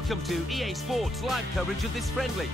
Welcome to EA Sports live coverage of this friendly.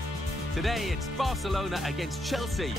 Today it's Barcelona against Chelsea.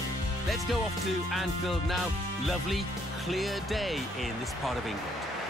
Let's go off to Anfield now. Lovely, clear day in this part of England.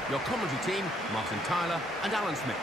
Your commentary team, Martin Tyler and Alan Smith.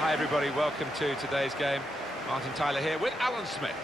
Hi everybody, welcome to today's game. Martin Tyler here with Alan Smith.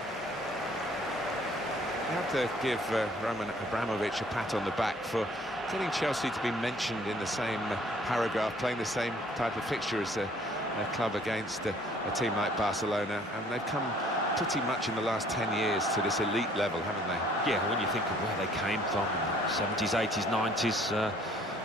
You have to give uh, Roman Abramovich a pat on the back for getting Chelsea to be mentioned in the same paragraph, playing the same type of fixture as a, a club against a, a, team like Barcelona, and they've come pretty much in the last 10 years to this elite level, haven't they? Yeah, when you think of where they came from, 70s, 80s, 90s, uh,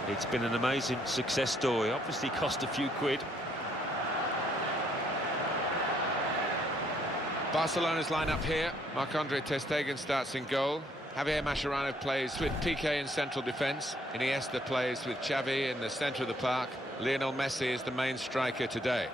it's been an amazing success story. Obviously cost a few quid. Barcelona's line-up here. Marc-Andre Ter Stegen starts in goal. Javier Mascherano plays with Piqué in central defence. Iniesta plays with Xavi in the centre of the park. Lionel Messi is the main striker today.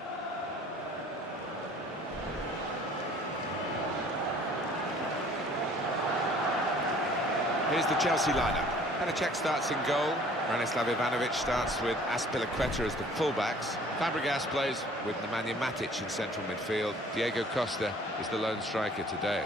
Here's the Chelsea lineup. Panacek starts in goal. Branislav Ivanovic starts with Azpilicueta as the fullbacks. Fabregas plays with Nemanja Matic in central midfield. Diego Costa is the lone striker today.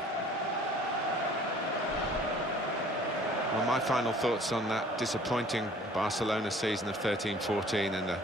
Well, my final thoughts on that disappointing Barcelona season of 13-14 and uh,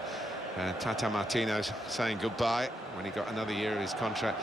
uh, Tata Martino saying goodbye when he got another year of his contract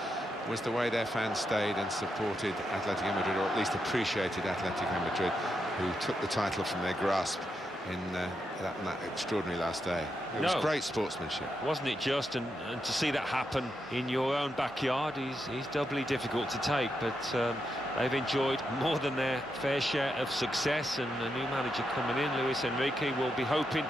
was the way their fans stayed and supported Atletico Madrid, or at least appreciated Atletico Madrid, who took the title from their grasp in uh, that, that, extraordinary last day. It no. was great sportsmanship. Wasn't it just? And, and, to see that happen in your own backyard is, is doubly difficult to take. But um, they've enjoyed more than their fair share of success. And a new manager coming in, Luis Enrique, will be hoping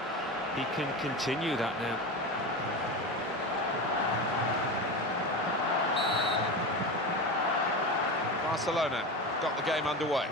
he can continue that now. Barcelona got the game underway.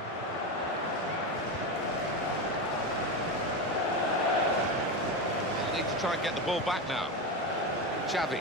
They need to try and get the ball back now. Xavi.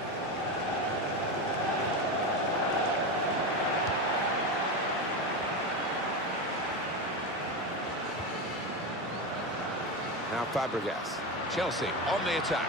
Now Fabregas. Chelsea on the attack.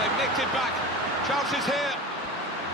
They've nicked it back. Chance is here.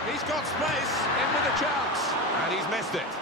He's got space. In with a chance. And he's missed it.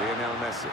Lionel Messi.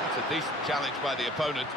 That's a decent challenge by the opponent.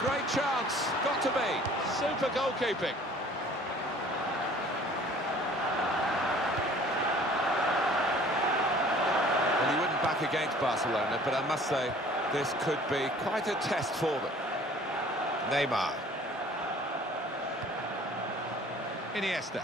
Great chance, got to be. Super goalkeeping. Well, he wouldn't back against Barcelona, but I must say, this could be quite a test for them. Neymar. Iniesta.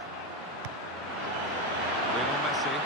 Lionel Messi.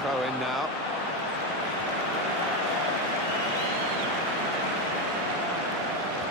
Throw in now.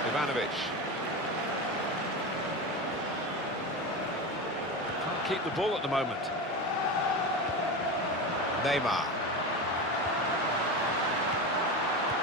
Ivanovic. Can't keep the ball at the moment. Neymar.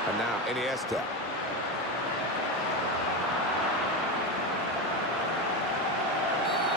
And now Iniesta.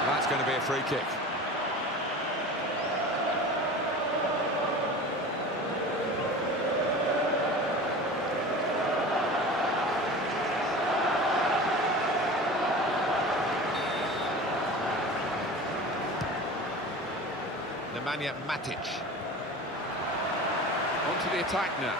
That's going to be a free kick. Nemanja Matic. Onto the attack now.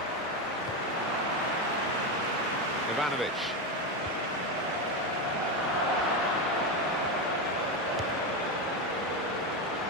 Ivanovic.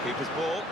Keeper's ball.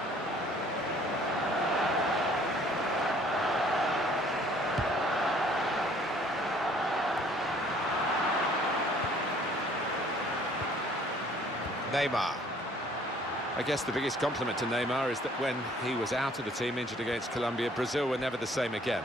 Neymar. I guess the biggest compliment to Neymar is that when he was out of the team injured against Colombia, Brazil were never the same again.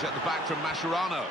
Challenge at the back from Mascherano.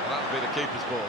Well, that'll be the keeper's ball.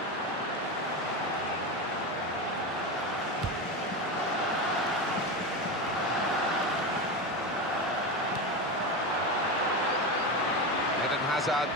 Eden Hazard.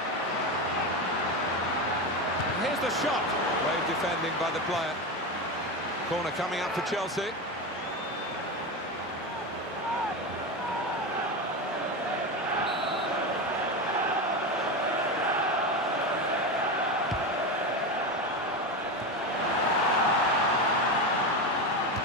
Here's the shot. Brave defending by the player. Corner coming up for Chelsea.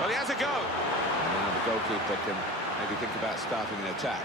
Well, he has a go. And now the goalkeeper can maybe think about starting an attack.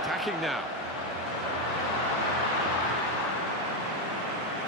Attacking now.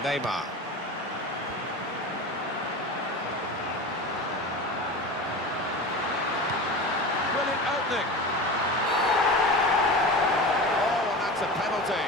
Neymar. Brilliant opening. Oh, and that's a penalty.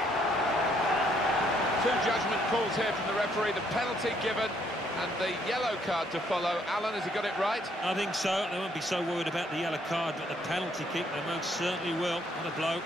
Two judgment calls here from the referee. The penalty given and the yellow card to follow. Alan, has he got it right? I think so. They won't be so worried about the yellow card, but the penalty kick, they most certainly will. What a blow.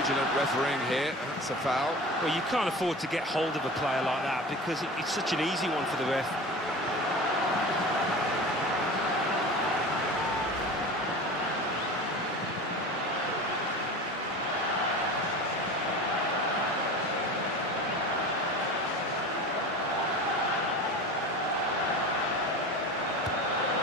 Vigilant refereeing here. That's a foul. Well, you can't afford to get hold of a player like that because it's such an easy one for the ref.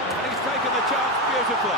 And he's taken the chance beautifully.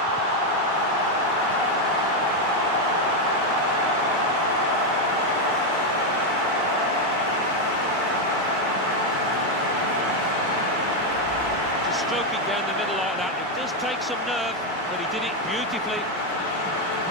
To stroke it down the middle like that, it does take some nerve, but he did it beautifully.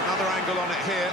Another angle on it here.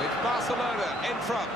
It's Barcelona in front.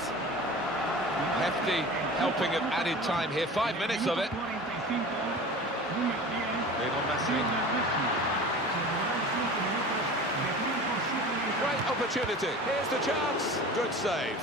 Hefty helping of added time here. Five minutes of it. Great opportunity. Here's the chance. Good save.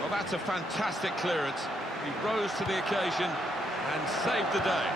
Well, that's a fantastic clearance. He rose to the occasion and saved the day.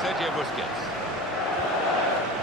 Sergio Busquets.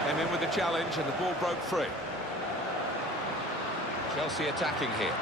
Came in with the challenge and the ball broke free. Chelsea attacking here.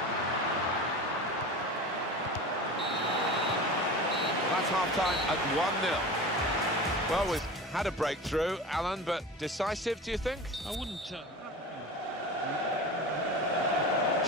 That's half-time at 1-0. Well, we've had a breakthrough, Alan, but decisive, do you think? I wouldn't... Uh...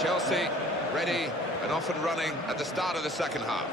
Chelsea ready and off and running at the start of the second half.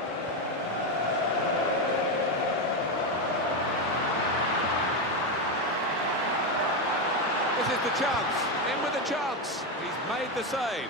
This is the chance. In with the chance. He's made the save.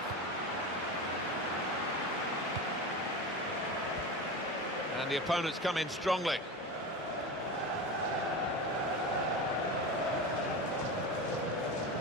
And the opponents come in strongly.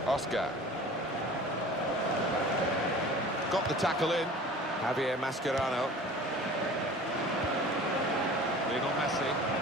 Oscar. Got the tackle in. Javier Mascherano. Lionel Messi.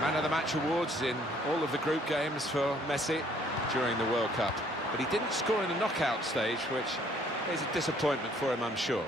Man of the Match awards in all of the group games for Messi during the World Cup. But he didn't score in the knockout stage, which is a disappointment for him, I'm sure.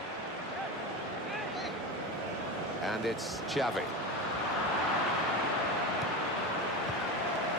And it's Xavi.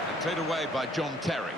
And cleared away by John Terry.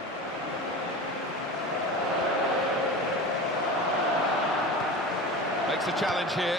Makes the challenge here.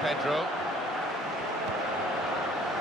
Pedro.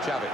Xavi.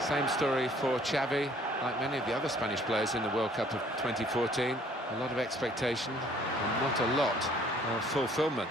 Same story for Xavi, like many of the other Spanish players in the World Cup of 2014. A lot of expectation and not a lot of fulfilment.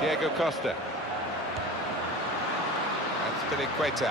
Diego Costa. And Spilicueta.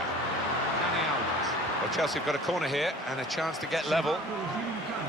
Dani Alves. Well, Chelsea have got a corner here and a chance to get level.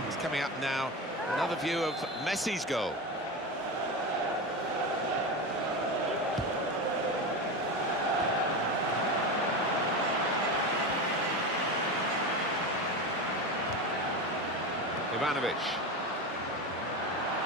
It's coming up now. Another view of Messi's goal. Ivanovic.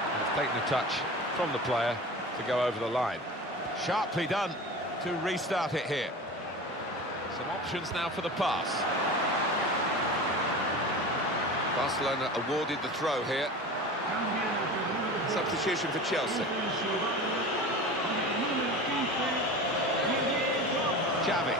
Has taken a touch from the player to go over the line. Sharply done to restart it here. Some options now for the pass. Barcelona awarded the throw here. Substitution for Chelsea. Xavi.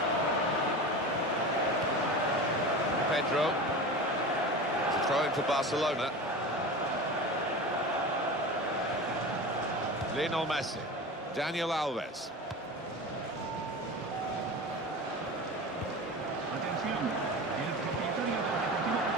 Pedro. It's throw for Barcelona. Lionel Messi. Daniel Alves.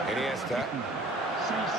Iniesta.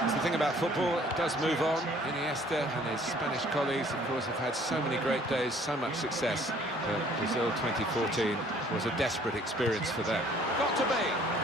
That's the thing about football, it does move on. Iniesta and his Spanish colleagues, of course, have had so many great days, so much success. But Brazil 2014 was a desperate experience for them. Got to be.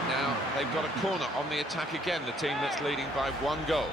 They've got a corner on the attack again, the team that's leading by one goal.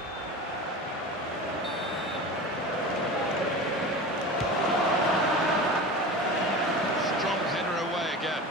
Strong header away again.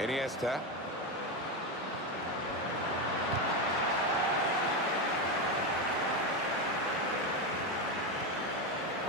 Iniesta.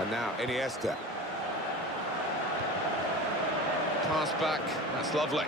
And now Iniesta. Pass back, that's lovely.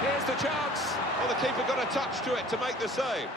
Here's the chance. Oh, the keeper got a touch to it to make the save.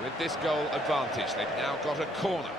With this goal advantage, they've now got a corner.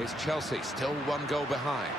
It's Chelsea, still one goal behind.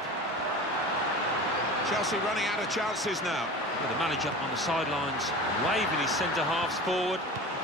Chelsea running out of chances now. With the manager on the sidelines, waving his centre-halves forward.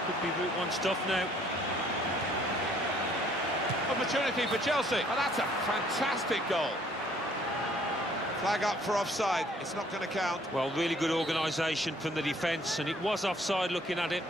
Could be Route 1 stuff now. Opportunity for Chelsea. Oh, that's a fantastic goal. Flag up for offside. It's not going to count. Well, really good organisation from the defence, and it was offside looking at it.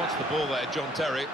Wants the ball there, John Terry.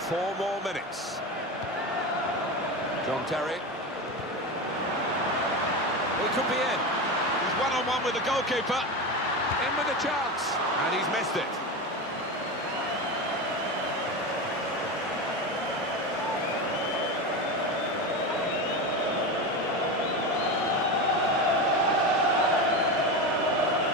Four more minutes. John Terry. He could be in. He's one-on-one with the goalkeeper. In with a chance. And he's missed it.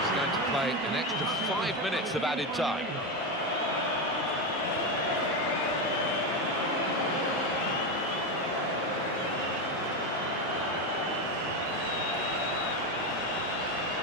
He's going to play an extra five minutes of added time.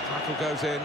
Tackle goes in.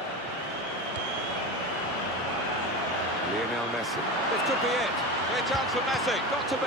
Lionel Messi. This could be it. Clear chance for Messi. Got to be.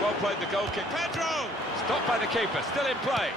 Well played the goal kick. Pedro! Stopped by the keeper. Still in play.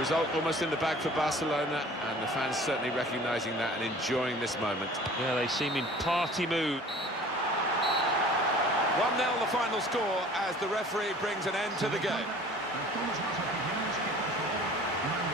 Result almost in the bag for Barcelona, and the fans certainly recognising that and enjoying this moment. Yeah, they seem in party mood. 1-0 the final score as the referee brings an end to the game.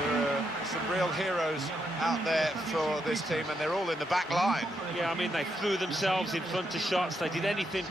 There are some real heroes out there for this team, and they're all in the back line. Yeah, I mean, they threw themselves in front of shots. They did anything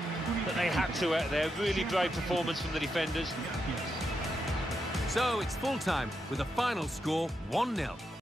that they had to out there. Really brave performance from the defenders. So it's full time with a final score 1 0.